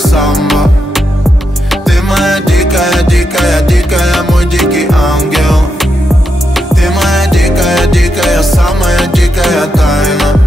самбо Ты моя дикая, дикая, дикая, мой дикий ангел Ты моя дикая, дикая, самая дикая тайна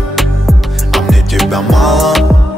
А мне тебя мало,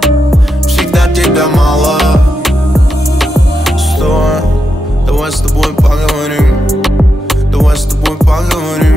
всегда тебя мало Стой, давай с тобой поговорим Давай с тобой поговорим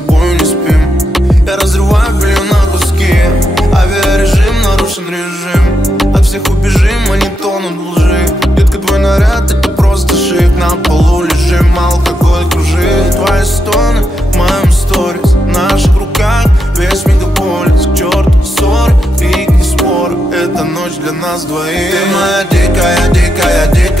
они тонут лжи. Детка, твой наряд, это просто шик. На полу лежим, алкоголь кружит. Твои стоны моем сторис. В наших руках весь мегаполис. К черту ссоры, крики, споры. Это ночь для нас двоих. Ты моя дикая, дикая, дикая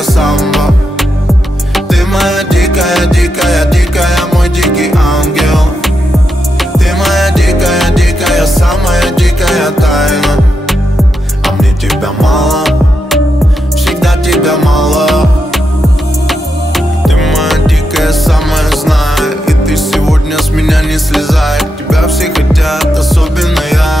не слезай. Тебя все хотят, особенно я.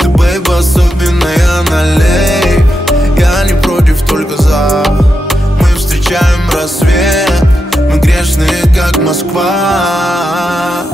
Ты, бейб, особенная, налей Я не против, только за. Мы встречаем рассвет. Мы грешные, как Москва.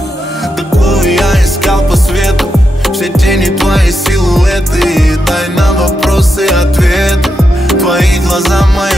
Такую я искал по свету. Все тени твои силуэты. Дай на вопросы ответы. Твои глаза мое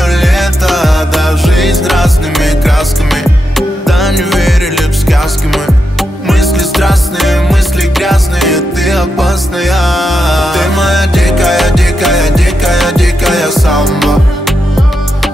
Страстные, мысли грязные Ты опасная. Ты моя дикая, дикая, дикая, дикая самба.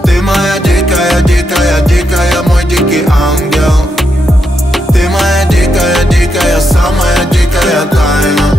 Ты моя дикая, дикая, дикая, мой дикий ангел. Ты моя дикая, дикая, самая дикая тайна.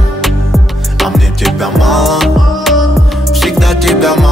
А мне тебя мало. Всегда тебя мало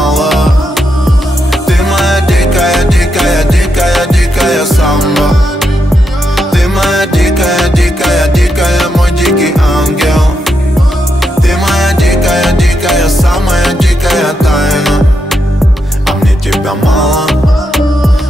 мало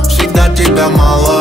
Всегда тебя мало